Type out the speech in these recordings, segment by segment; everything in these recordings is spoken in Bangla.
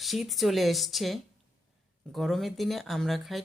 শীত চলে এসছে। গরমের দিনে আমরা খাই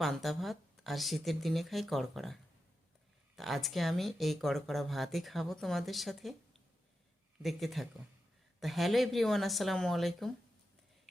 পান্তা ভাত আর শীতের দিনে খাই কড়কড়া তা আজকে আমি এই কড়কড়া ভাতই খাব তোমাদের সাথে। দেখতে থাকো। তো হ্যালো এভরিওয়ান, আসসালামু আলাইকুম।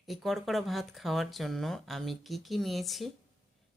এই কড়কড়া ভাত খাওয়ার জন্য আমি কি কি নিয়েছি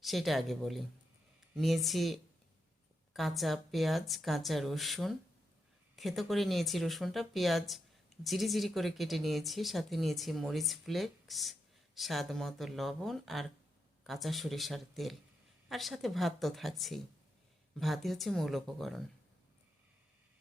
সেটা আগে বলি। নিয়েছি কাঁচা পেঁয়াজ, কাঁচা রসুন, থেতো করে নিয়েছি রসুনটা, পেঁয়াজ জিরি জিরি করে কেটে নিয়েছি, সাথে নিয়েছি মরিচ ফ্লেক্স, স্বাদ মতো লবণ আর কাঁচা সরিষার তেল। আর সাথে ভাত তো থাকছেই। ভাতই হচ্ছে মূল উপকরণ।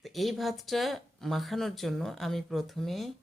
তো এই ভাতটা মাখানোর জন্য আমি প্রথমে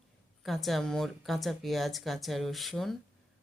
কাঁচা মোর, কাঁচা পেঁয়াজ, কাঁচা রসুন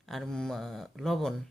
আর লবণ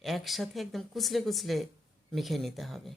একসাথে একদম কুচলে কুচলে মেখে নিতে হবে।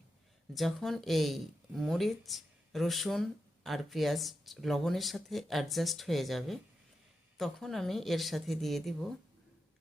যখন এই মরিচ, রসুন আর পেঁয়াজ লবণের সাথে অ্যাডজাস্ট হয়ে যাবে, তখন আমি এর সাথে দিয়ে দিব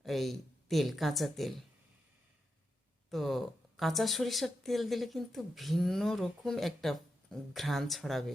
এই তেল, কাঁচা তেল। তো কাঁচা সরিষার তেল দিলে কিন্তু ভিন্ন রকম একটা ঘ্রাণ ছড়াবে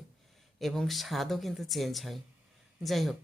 এবং স্বাদও কিন্তু চেঞ্জ হয়। যাই হোক,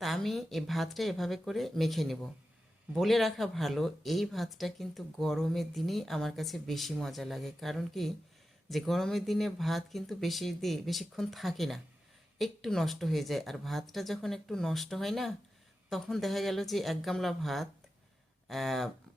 তা আমি এই ভাতটা এভাবে করে মেখে নেব। বলে রাখা ভালো, এই ভাতটা কিন্তু গরমের দিনেই আমার কাছে বেশি মজা লাগে। কারণ কি? যে গরমের দিনে ভাত কিন্তু বেশি দিই বেশিক্ষণ থাকে না। একটু নষ্ট হয়ে যায়। আর ভাতটা যখন একটু নষ্ট হয় না, তখন দেখা গেল যে এক গামলা ভাত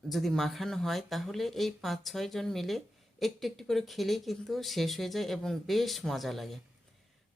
যদি মাখানো হয়, তাহলে এই পাঁচ, ছয় জন মিলে একটু একটু করে খেলেই কিন্তু শেষ হয়ে যায় এবং বেশ মজা লাগে।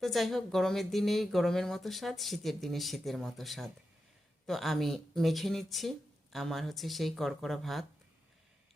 তো যাই হোক, গরমের দিনেই গরমের মতো স্বাদ, শীতের দিনে শীতের মতো স্বাদ। তো আমি মেখে নিচ্ছি। আমার হচ্ছে সেই কড়কড়া ভাত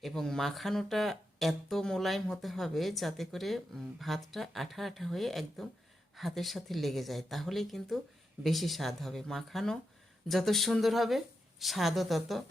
এবং মাখানোটা এত মোলায়েম হতে হবে যাতে করে ভাতটা আঠা আঠা হয়ে একদম হাতের সাথে লেগে যায়। তাহলেই কিন্তু বেশি স্বাদ হবে। মাখানো যত সুন্দর হবে, স্বাদও তত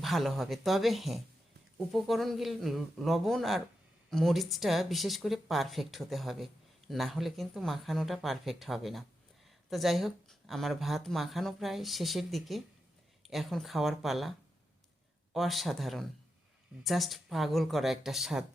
ভালো হবে। তবে হ্যাঁ উপকরণগুলি লবণ আর মরিচটা বিশেষ করে পারফেক্ট হতে হবে। না হলে কিন্তু মাখানোটা পারফেক্ট হবে না। তো যাই হোক, আমার ভাত মাখানো প্রায় শেষের দিকে। এখন খাওয়ার পালা। অসাধারণ। জাস্ট পাগল করা একটা স্বাদ।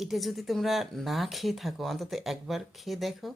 এটা যদি তোমরা না খেয়ে থাকো, অন্তত একবার খেয়ে দেখো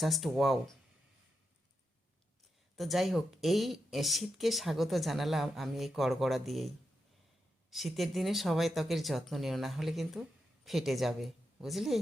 জাস্ট ওয়াও তো যাই হোক, এই শীতকে স্বাগত জানালাম আমি এই কড়গড়া দিয়েই। শীতের দিনে সবাই ত্বকের যত্ন নিও, না হলে কিন্তু ফেটে যাবে, বুঝলি?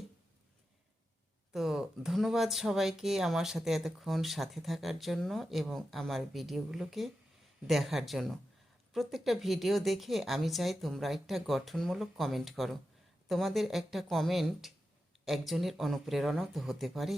তো ধন্যবাদ সবাইকে আমার সাথে এতক্ষণ সাথে থাকার জন্য এবং আমার ভিডিওগুলোকে দেখার জন্য। প্রত্যেকটা ভিডিও দেখে আমি চাই তোমরা একটা গঠনমূলক কমেন্ট করো। তোমাদের একটা কমেন্ট একজনের অনুপ্রেরণা তো হতে পারে।